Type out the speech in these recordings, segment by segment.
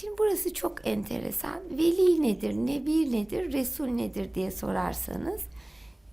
Şimdi burası çok enteresan. Veli nedir, nebi nedir, resul nedir diye sorarsanız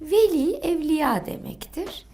veli evliya demektir.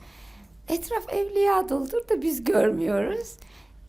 Etraf evliya doludur da biz görmüyoruz.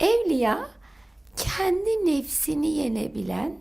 Evliya kendi nefsini yenebilen,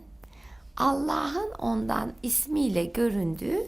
Allah'ın ondan ismiyle göründüğü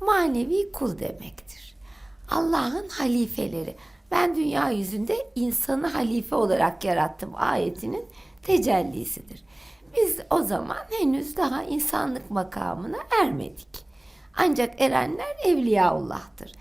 manevi kul demektir. Allah'ın halifeleri. Ben dünya yüzünde insanı halife olarak yarattım ayetinin tecellisidir. Biz o zaman henüz daha insanlık makamına ermedik. Ancak erenler Evliyaullah'tır.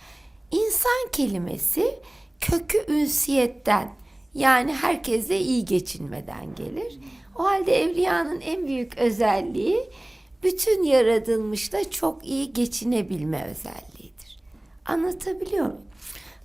İnsan kelimesi kökü ünsiyetten yani herkese iyi geçinmeden gelir. O halde evliyanın en büyük özelliği bütün yaratılmışta çok iyi geçinebilme özelliğidir. Anlatabiliyor muyum?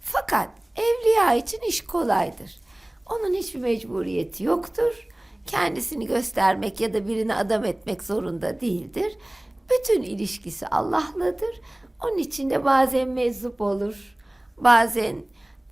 Fakat evliya için iş kolaydır. Onun hiçbir mecburiyeti yoktur. Kendisini göstermek ya da birini adam etmek zorunda değildir. Bütün ilişkisi Allah'ladır. Onun için de bazen meczup olur. Bazen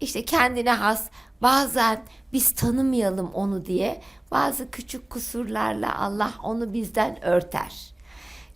işte kendine has, bazen biz tanımayalım onu diye bazı küçük kusurlarla Allah onu bizden örter.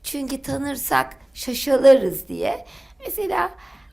Çünkü tanırsak şaşalarız diye. Mesela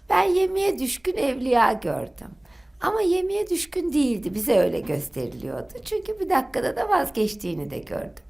ben yemeğe düşkün evliya gördüm. Ama yemeğe düşkün değildi. Bize öyle gösteriliyordu. Çünkü bir dakikada da vazgeçtiğini de gördüm.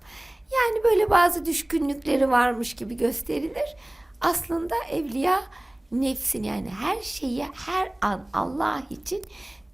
Yani böyle bazı düşkünlükleri varmış gibi gösterilir. Aslında evliya nefsin yani her şeyi her an Allah için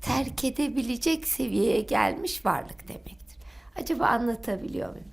terk edebilecek seviyeye gelmiş varlık demektir. Acaba anlatabiliyor muyum?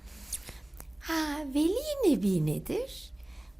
Ha, veli nebi nedir?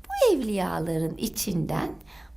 Bu evliyaların içinden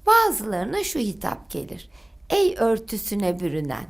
bazılarına şu hitap gelir. Ey örtüsüne bürünen,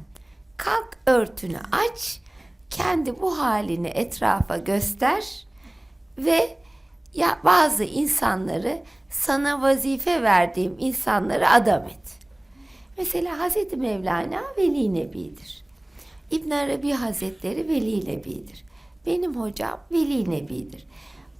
kalk örtünü aç, kendi bu halini etrafa göster ve ya bazı insanları sana vazife verdiğim insanları adam et. Mesela Hazreti Mevlana Veli Nebi'dir. İbn Arabi Hazretleri Veli Nebi'dir. Benim hocam Veli Nebi'dir.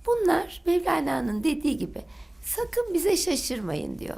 Bunlar Mevlana'nın dediği gibi sakın bize şaşırmayın diyor.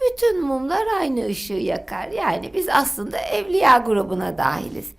Bütün mumlar aynı ışığı yakar. Yani biz aslında evliya grubuna dahiliz.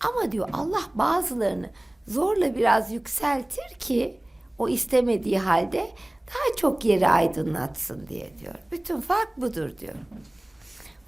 Ama diyor Allah bazılarını zorla biraz yükseltir ki o istemediği halde daha çok yeri aydınlatsın diye diyor. Bütün fark budur diyor.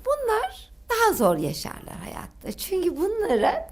Bunlar daha zor yaşarlar hayatta. Çünkü bunların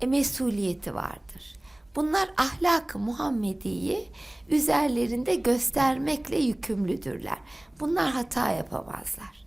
e, mesuliyeti vardır. Bunlar ahlak-ı Muhammedi'yi üzerlerinde göstermekle yükümlüdürler. Bunlar hata yapamazlar.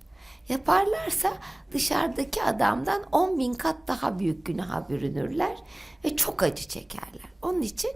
Yaparlarsa dışarıdaki adamdan on bin kat daha büyük günaha bürünürler ve çok acı çekerler. Onun için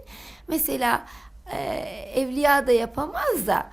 mesela e, evliya da yapamaz da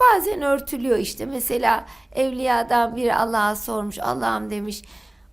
bazen örtülüyor işte. Mesela evliyadan biri Allah'a sormuş. Allah'ım demiş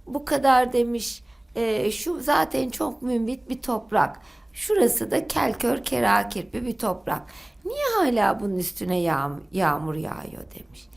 bu kadar demiş e, şu zaten çok mümbit bir toprak. Şurası da kelkör kerakirpi bir toprak. Niye hala bunun üstüne yağ, yağmur yağıyor demiş.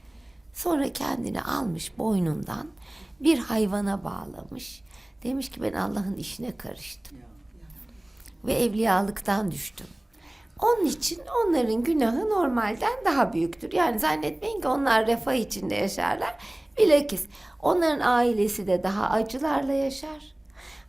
Sonra kendini almış boynundan bir hayvana bağlamış. Demiş ki ben Allah'ın işine karıştım. Ve evliyalıktan düştüm. Onun için onların günahı normalden daha büyüktür. Yani zannetmeyin ki onlar refah içinde yaşarlar. Bilakis onların ailesi de daha acılarla yaşar.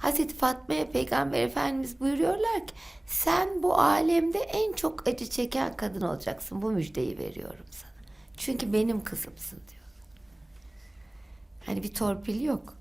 Hazreti Fatma'ya Peygamber Efendimiz buyuruyorlar ki sen bu alemde en çok acı çeken kadın olacaksın. Bu müjdeyi veriyorum sana. Çünkü benim kızımsın diyor. Hani bir torpil yok.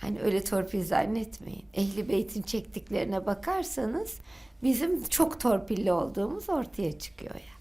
Hani öyle torpil zannetmeyin. Ehli beytin çektiklerine bakarsanız bizim çok torpilli olduğumuz ortaya çıkıyor ya.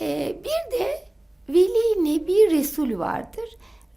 Ee, bir de Veli Nebi Resul vardır.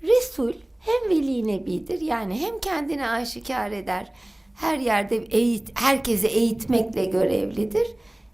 Resul hem Veli Nebidir yani hem kendini aşikar eder, her yerde eğit, herkese eğitmekle görevlidir.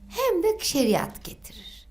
Hem de şeriat getirir.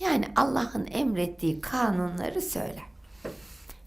Yani Allah'ın emrettiği kanunları söyler.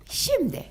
Şimdi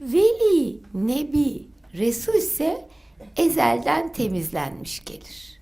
veli, nebi, resul ise ezelden temizlenmiş gelir.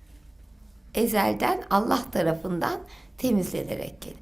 Ezelden Allah tarafından temizlenerek gelir.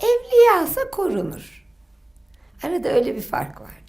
Evliya ise korunur. Arada öyle bir fark vardır.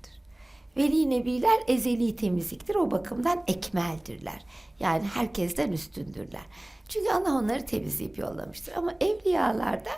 Veli nebiler ezeli temizliktir. O bakımdan ekmeldirler. Yani herkesten üstündürler. Çünkü Allah onları temizleyip yollamıştır. Ama evliyalar da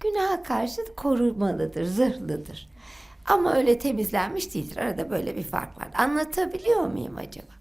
günaha karşı korumalıdır, zırhlıdır. Ama öyle temizlenmiş değildir. Arada böyle bir fark var. Anlatabiliyor muyum acaba?